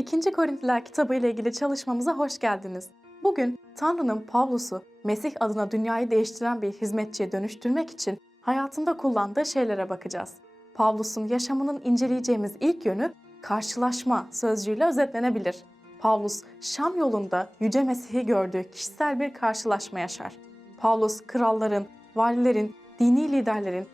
2. Korintiler kitabı ile ilgili çalışmamıza hoş geldiniz. Bugün Tanrı'nın Pavlus'u Mesih adına dünyayı değiştiren bir hizmetçiye dönüştürmek için hayatında kullandığı şeylere bakacağız. Pavlus'un yaşamının inceleyeceğimiz ilk yönü karşılaşma sözcüğüyle özetlenebilir. Pavlus Şam yolunda Yüce Mesih'i gördüğü kişisel bir karşılaşma yaşar. Pavlus kralların, valilerin, dini liderlerin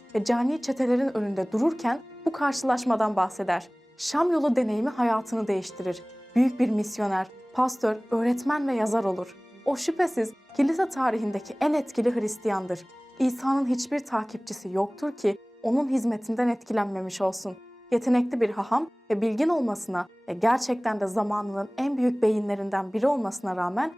ve cani çetelerin önünde dururken bu karşılaşmadan bahseder. Şam yolu deneyimi hayatını değiştirir. Büyük bir misyoner, pastör, öğretmen ve yazar olur. O şüphesiz kilise tarihindeki en etkili Hristiyandır. İsa'nın hiçbir takipçisi yoktur ki onun hizmetinden etkilenmemiş olsun. Yetenekli bir haham ve bilgin olmasına ve gerçekten de zamanının en büyük beyinlerinden biri olmasına rağmen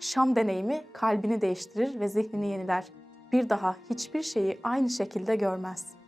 Şam deneyimi kalbini değiştirir ve zihnini yeniler. Bir daha hiçbir şeyi aynı şekilde görmez.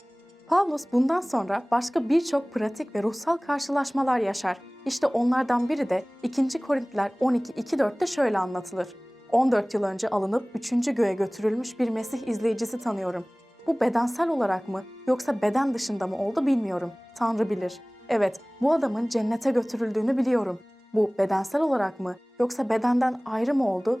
Pavlus bundan sonra başka birçok pratik ve ruhsal karşılaşmalar yaşar. İşte onlardan biri de 2. Korintiler 12.2.4'te şöyle anlatılır. 14 yıl önce alınıp 3. göğe götürülmüş bir Mesih izleyicisi tanıyorum. Bu bedensel olarak mı yoksa beden dışında mı oldu bilmiyorum. Tanrı bilir. Evet, bu adamın cennete götürüldüğünü biliyorum. Bu bedensel olarak mı yoksa bedenden ayrı mı oldu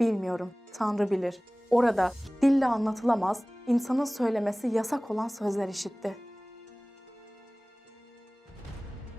bilmiyorum. Tanrı bilir. Orada dille anlatılamaz, insanın söylemesi yasak olan sözler işitti.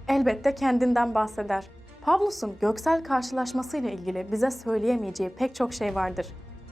Elbette kendinden bahseder. Pavlus'un göksel karşılaşmasıyla ilgili bize söyleyemeyeceği pek çok şey vardır.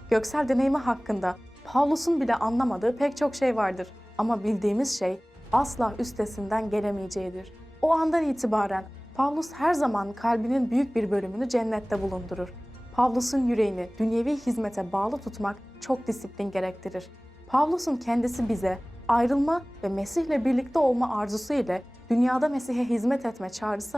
Göksel deneyimi hakkında Pavlus'un bile anlamadığı pek çok şey vardır. Ama bildiğimiz şey asla üstesinden gelemeyeceğidir. O andan itibaren Pavlus her zaman kalbinin büyük bir bölümünü cennette bulundurur. Pavlus'un yüreğini dünyevi hizmete bağlı tutmak çok disiplin gerektirir. Pavlus'un kendisi bize ayrılma ve Mesih'le birlikte olma arzusu ile dünyada Mesih'e hizmet etme çağrısı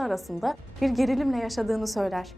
arasında bir gerilimle yaşadığını söyler.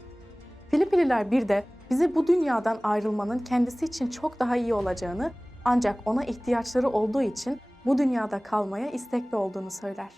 Filipililer bir de bize bu dünyadan ayrılmanın kendisi için çok daha iyi olacağını ancak ona ihtiyaçları olduğu için bu dünyada kalmaya istekli olduğunu söyler.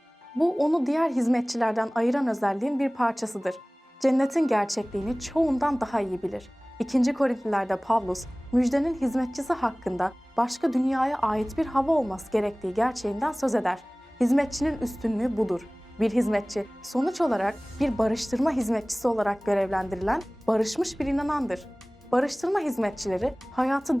Bu onu diğer hizmetçilerden ayıran özelliğin bir parçasıdır. Cennetin gerçekliğini çoğundan daha iyi bilir. 2. Korintlilerde Pavlus, müjdenin hizmetçisi hakkında başka dünyaya ait bir hava olması gerektiği gerçeğinden söz eder. Hizmetçinin üstünlüğü budur. Bir hizmetçi sonuç olarak bir barıştırma hizmetçisi olarak görevlendirilen barışmış bir inanandır. Barıştırma hizmetçileri hayatı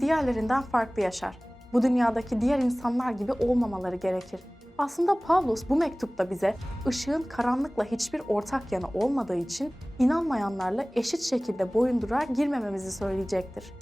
diğerlerinden farklı yaşar. Bu dünyadaki diğer insanlar gibi olmamaları gerekir. Aslında Pavlus bu mektupta bize ışığın karanlıkla hiçbir ortak yanı olmadığı için inanmayanlarla eşit şekilde boyunduruğa girmememizi söyleyecektir.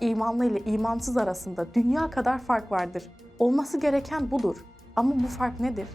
İmanlı ile imansız arasında dünya kadar fark vardır. Olması gereken budur. Ama bu fark nedir?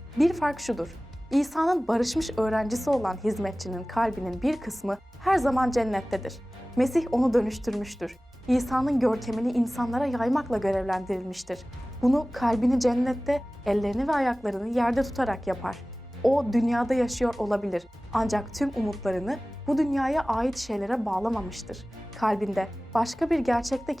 Bir fark şudur. İsa'nın barışmış öğrencisi olan hizmetçinin kalbinin bir kısmı her zaman cennettedir. Mesih onu dönüştürmüştür. İsa'nın görkemini insanlara yaymakla görevlendirilmiştir. Bunu kalbini cennette, ellerini ve ayaklarını yerde tutarak yapar. O dünyada yaşıyor olabilir ancak tüm umutlarını bu dünyaya ait şeylere bağlamamıştır. Kalbinde başka bir gerçeklik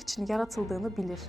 için yaratıldığını bilir.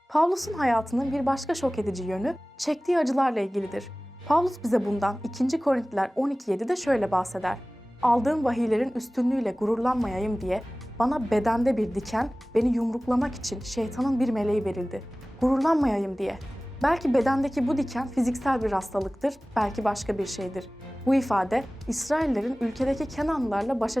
Pavlus'un hayatının bir başka şok edici yönü çektiği acılarla ilgilidir. Pavlus bize bundan 2. Korintiler 12.7'de şöyle bahseder. Aldığım vahiylerin üstünlüğüyle gururlanmayayım diye bana bedende bir diken, beni yumruklamak için şeytanın bir meleği verildi. Gururlanmayayım diye. Belki bedendeki bu diken fiziksel bir hastalıktır, belki başka bir şeydir. Bu ifade İsraillerin ülkedeki Kenanlılarla başa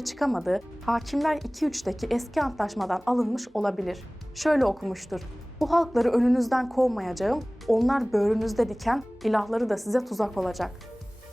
çıkamadığı Hakimler 2.3'teki eski antlaşmadan alınmış olabilir. Şöyle okumuştur. Bu halkları önünüzden kovmayacağım, onlar böğrünüzde diken, ilahları da size tuzak olacak.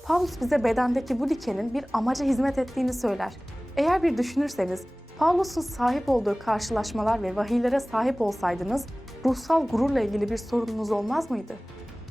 Pavlus bize bedendeki bu dikenin bir amaca hizmet ettiğini söyler. Eğer bir düşünürseniz, Pavlus'un sahip olduğu karşılaşmalar ve vahiylere sahip olsaydınız, ruhsal gururla ilgili bir sorununuz olmaz mıydı?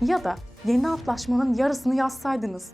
Ya da yeni antlaşmanın yarısını yazsaydınız.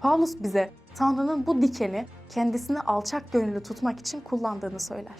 Pavlus bize Tanrı'nın bu dikeni kendisini alçak gönüllü tutmak için kullandığını söyler.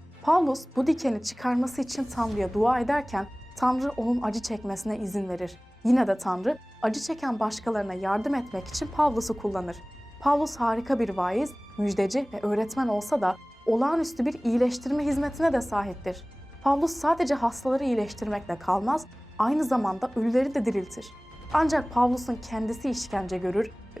Pavlus bu dikeni çıkarması için Tanrı'ya dua ederken Tanrı onun acı çekmesine izin verir. Yine de Tanrı acı çeken başkalarına yardım etmek için Pavlus'u kullanır. Pavlus harika bir vaiz, müjdeci ve öğretmen olsa da olağanüstü bir iyileştirme hizmetine de sahiptir. Pavlus sadece hastaları iyileştirmekle kalmaz, aynı zamanda ölüleri de diriltir. Ancak Pavlus'un kendisi işkence görür ve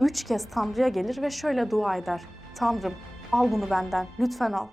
üç kez Tanrı'ya gelir ve şöyle dua eder. Tanrım al bunu benden, lütfen al.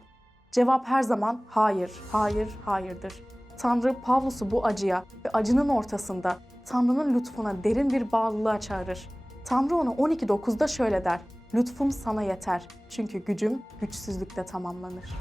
Cevap her zaman hayır, hayır, hayırdır. Tanrı Pavlus'u bu acıya ve acının ortasında Tanrı'nın lütfuna derin bir bağlılığa çağırır. Tanrı ona 12.9'da şöyle der, lütfum sana yeter çünkü gücüm güçsüzlükte tamamlanır.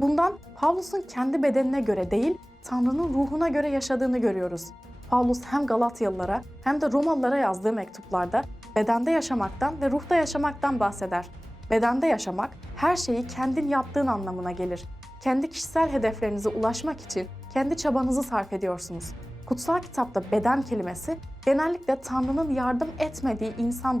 Bundan Pavlus'un kendi bedenine göre değil, Tanrı'nın ruhuna göre yaşadığını görüyoruz. Pavlus hem Galatyalılara hem de Romalılara yazdığı mektuplarda bedende yaşamaktan ve ruhta yaşamaktan bahseder. Bedende yaşamak her şeyi kendin yaptığın anlamına gelir. Kendi kişisel hedeflerinize ulaşmak için kendi çabanızı sarf ediyorsunuz. Kutsal kitapta beden kelimesi genellikle Tanrı'nın yardım etmediği insan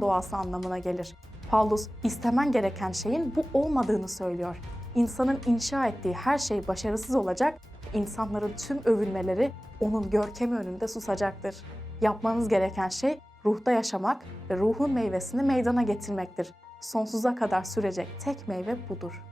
doğası anlamına gelir. Paulus istemen gereken şeyin bu olmadığını söylüyor. İnsanın inşa ettiği her şey başarısız olacak, insanların tüm övülmeleri onun görkemi önünde susacaktır. Yapmanız gereken şey ruhta yaşamak ve ruhun meyvesini meydana getirmektir. Sonsuza kadar sürecek tek meyve budur.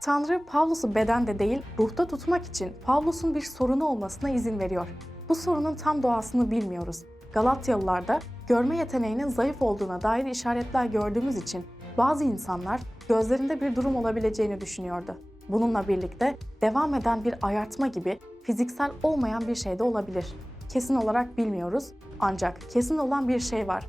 Tanrı Pavlus'u bedende değil, ruhta tutmak için Pavlus'un bir sorunu olmasına izin veriyor. Bu sorunun tam doğasını bilmiyoruz. Galatyalılarda görme yeteneğinin zayıf olduğuna dair işaretler gördüğümüz için bazı insanlar gözlerinde bir durum olabileceğini düşünüyordu. Bununla birlikte devam eden bir ayartma gibi fiziksel olmayan bir şey de olabilir. Kesin olarak bilmiyoruz ancak kesin olan bir şey var.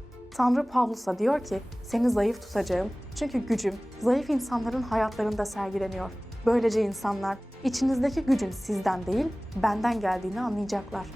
Tanrı Pavlus'a diyor ki seni zayıf tutacağım çünkü gücüm zayıf insanların hayatlarında sergileniyor. Böylece insanlar içinizdeki gücün sizden değil benden geldiğini anlayacaklar.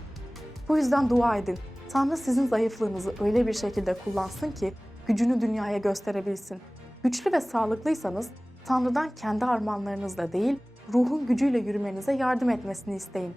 Bu yüzden dua edin. Tanrı sizin zayıflığınızı öyle bir şekilde kullansın ki gücünü dünyaya gösterebilsin. Güçlü ve sağlıklıysanız Tanrı'dan kendi armağanlarınızla değil, ruhun gücüyle yürümenize yardım etmesini isteyin.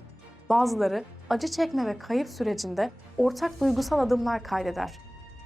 Bazıları acı çekme ve kayıp sürecinde ortak duygusal adımlar kaydeder.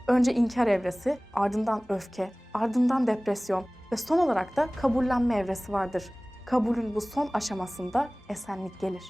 Önce inkar evresi, ardından öfke, ardından depresyon ve son olarak da kabullenme evresi vardır. Kabulün bu son aşamasında esenlik gelir.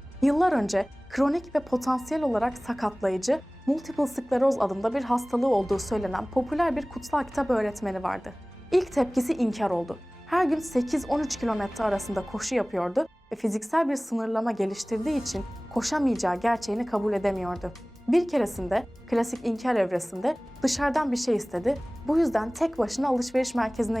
Yıllar önce kronik ve potansiyel olarak sakatlayıcı multiple skleroz adında bir hastalığı olduğu söylenen popüler bir kutsal kitap öğretmeni vardı. İlk tepkisi inkar oldu. Her gün 8-13 kilometre arasında koşu yapıyordu ve fiziksel bir sınırlama geliştirdiği için koşamayacağı gerçeğini kabul edemiyordu. Bir keresinde klasik inkar evresinde dışarıdan bir şey istedi. Bu yüzden tek başına alışveriş merkezine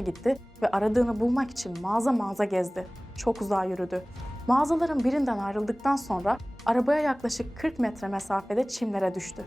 gitti ve aradığını bulmak için mağaza mağaza gezdi. Çok uzağa yürüdü. Mağazaların birinden ayrıldıktan sonra arabaya yaklaşık 40 metre mesafede çimlere düştü.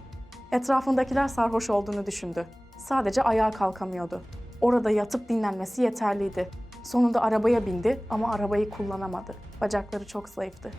Etrafındakiler sarhoş olduğunu düşündü. Sadece ayağa kalkamıyordu. Orada yatıp dinlenmesi yeterliydi. Sonunda arabaya bindi ama arabayı kullanamadı. Bacakları çok zayıftı.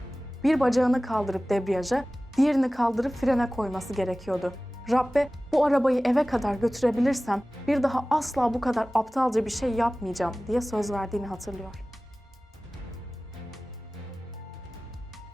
Bir bacağını kaldırıp debriyaja, diğerini kaldırıp frene koyması gerekiyordu. Rabbe bu arabayı eve kadar götürebilirsem bir daha asla bu kadar aptalca bir şey yapmayacağım diye söz verdiğini hatırlıyor.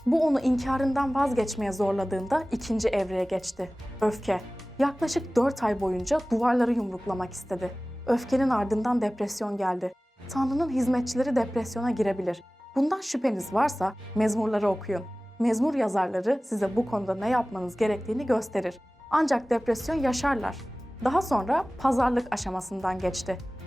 Bu onu inkarından vazgeçmeye zorladığında ikinci evreye geçti. Öfke. Yaklaşık 4 ay boyunca duvarları yumruklamak istedi. Öfkenin ardından depresyon geldi. Tanrı'nın hizmetçileri depresyona girebilir. Bundan şüpheniz varsa mezmurları okuyun. Mezmur yazarları size bu konuda ne yapmanız gerektiğini gösterir. Ancak depresyon yaşarlar. Daha sonra pazarlık aşamasından geçti.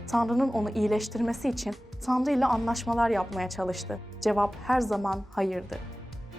Tanrı'nın onu iyileştirmesi için Tanrı ile anlaşmalar yapmaya çalıştı. Cevap her zaman hayırdı.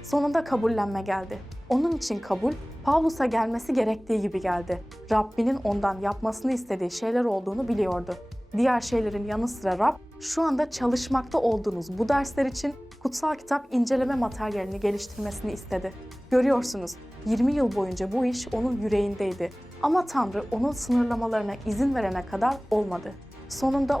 Sonunda kabullenme geldi. Onun için kabul, Pavlus'a gelmesi gerektiği gibi geldi. Rabbinin ondan yapmasını istediği şeyler olduğunu biliyordu. Diğer şeylerin yanı sıra Rab, şu anda çalışmakta olduğunuz bu dersler için kutsal kitap inceleme materyalini geliştirmesini istedi. Görüyorsunuz, 20 yıl boyunca bu iş onun yüreğindeydi. Ama Tanrı onun sınırlamalarına izin verene kadar olmadı. Sonunda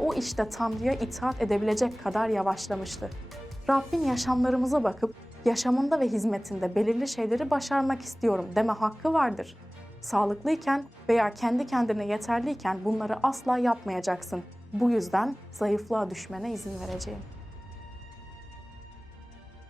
o işte Tanrı'ya itaat edebilecek kadar yavaşlamıştı. Rabbin yaşamlarımıza bakıp yaşamında ve hizmetinde belirli şeyleri başarmak istiyorum deme hakkı vardır. Sağlıklıyken veya kendi kendine yeterliyken bunları asla yapmayacaksın. Bu yüzden zayıflığa düşmene izin vereceğim.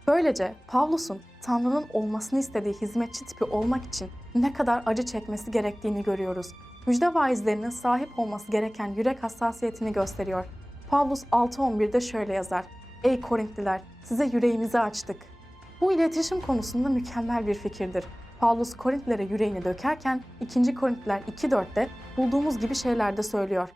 Böylece Pavlus'un Tanrı'nın olmasını istediği hizmetçi tipi olmak için ne kadar acı çekmesi gerektiğini görüyoruz. Müjde vaizlerinin sahip olması gereken yürek hassasiyetini gösteriyor. Pavlus 6.11'de şöyle yazar. Ey Korintliler, size yüreğimizi açtık. Bu iletişim konusunda mükemmel bir fikirdir. Paulus Korintlilere yüreğini dökerken 2. Korintliler 2.4'te bulduğumuz gibi şeyler de söylüyor.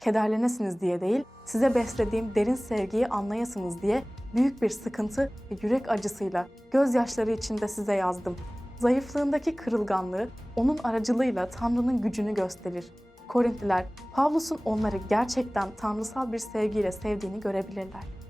Kederlenesiniz diye değil, size beslediğim derin sevgiyi anlayasınız diye büyük bir sıkıntı ve yürek acısıyla, gözyaşları içinde size yazdım. Zayıflığındaki kırılganlığı onun aracılığıyla Tanrı'nın gücünü gösterir. Korintliler Pavlus'un onları gerçekten tanrısal bir sevgiyle sevdiğini görebilirler.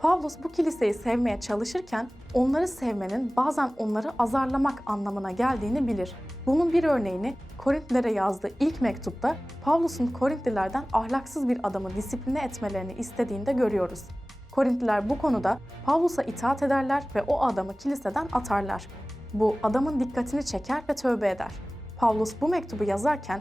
Pavlus bu kiliseyi sevmeye çalışırken onları sevmenin bazen onları azarlamak anlamına geldiğini bilir. Bunun bir örneğini Korintlilere yazdığı ilk mektupta Pavlus'un Korintlilerden ahlaksız bir adamı disipline etmelerini istediğinde görüyoruz. Korintliler bu konuda Pavlus'a itaat ederler ve o adamı kiliseden atarlar. Bu adamın dikkatini çeker ve tövbe eder. Pavlus bu mektubu yazarken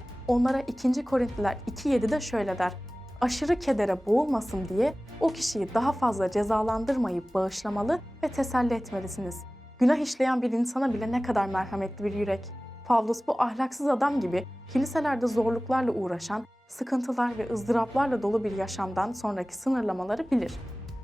onlara 2. Korintliler 2.7'de şöyle der aşırı kedere boğulmasın diye o kişiyi daha fazla cezalandırmayıp bağışlamalı ve teselli etmelisiniz. Günah işleyen bir insana bile ne kadar merhametli bir yürek. Pavlus bu ahlaksız adam gibi kiliselerde zorluklarla uğraşan, sıkıntılar ve ızdıraplarla dolu bir yaşamdan sonraki sınırlamaları bilir.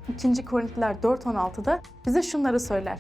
2. Korintiler 4.16'da bize şunları söyler.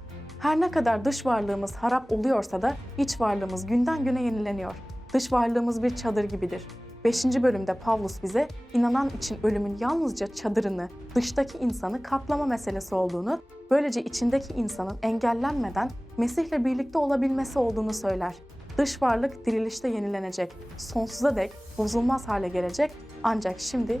Her ne kadar dış varlığımız harap oluyorsa da iç varlığımız günden güne yenileniyor. Dış varlığımız bir çadır gibidir. 5. bölümde Pavlus bize inanan için ölümün yalnızca çadırını, dıştaki insanı katlama meselesi olduğunu, böylece içindeki insanın engellenmeden Mesih'le birlikte olabilmesi olduğunu söyler. Dış varlık dirilişte yenilenecek, sonsuza dek bozulmaz hale gelecek ancak şimdi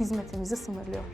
hizmetimizi sınırlıyor.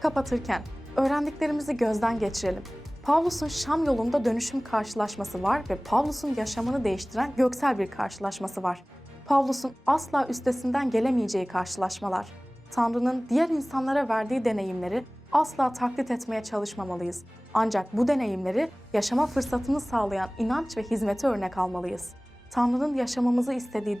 Kapatırken öğrendiklerimizi gözden geçirelim. Pavlus'un Şam yolunda dönüşüm karşılaşması var ve Pavlus'un yaşamını değiştiren göksel bir karşılaşması var. Pavlus'un asla üstesinden gelemeyeceği karşılaşmalar. Tanrı'nın diğer insanlara verdiği deneyimleri asla taklit etmeye çalışmamalıyız. Ancak bu deneyimleri yaşama fırsatını sağlayan inanç ve hizmete örnek almalıyız. Tanrı'nın yaşamamızı istediği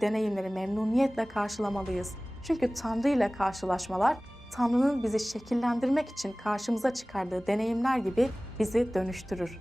deneyimleri memnuniyetle karşılamalıyız. Çünkü Tanrı ile karşılaşmalar Tanrı'nın bizi şekillendirmek için karşımıza çıkardığı deneyimler gibi bizi dönüştürür.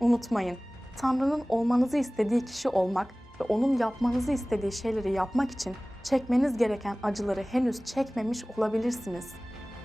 Unutmayın, Tanrı'nın olmanızı istediği kişi olmak ve onun yapmanızı istediği şeyleri yapmak için çekmeniz gereken acıları henüz çekmemiş olabilirsiniz.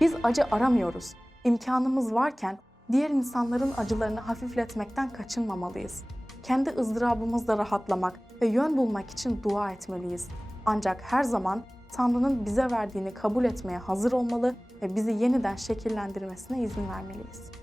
Biz acı aramıyoruz. İmkanımız varken diğer insanların acılarını hafifletmekten kaçınmamalıyız. Kendi ızdırabımızda rahatlamak ve yön bulmak için dua etmeliyiz. Ancak her zaman Tanrı'nın bize verdiğini kabul etmeye hazır olmalı ve bizi yeniden şekillendirmesine izin vermeliyiz.